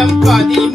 Yampa,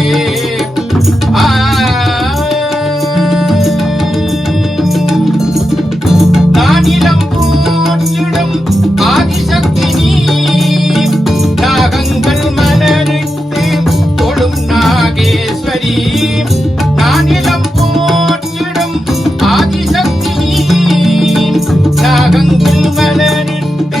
மகங்கள் மலரிட்டு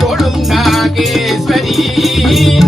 கொழும் நாகேஸ்வரி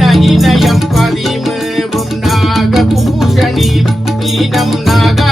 நயினயம் பதிமேவும் நாக பூஷணி பீனம் நாகா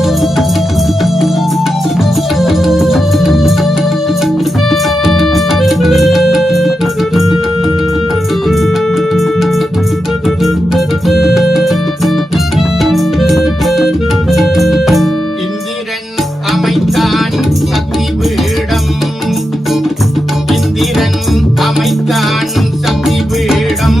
சந்திரன் அமைத்தான் சக்தி பீடம்.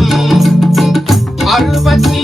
அறுபத்தி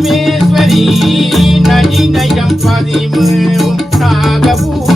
பரமேஸ்வரி நடிநயம் பதிவு உண்டாகவும்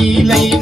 lay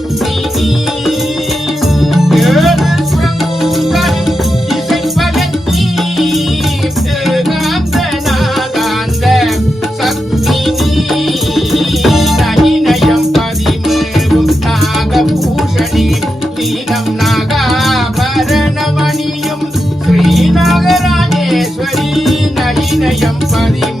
நயினயம் பதிமேவும்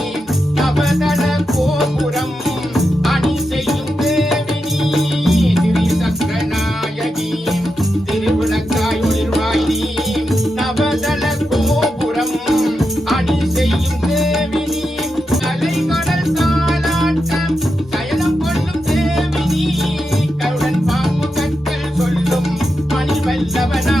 seven, seven.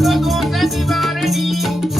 भगदोष निवारणी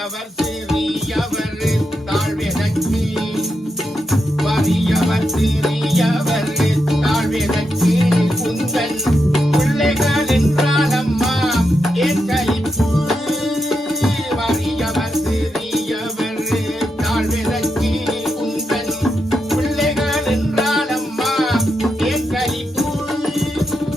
ya dar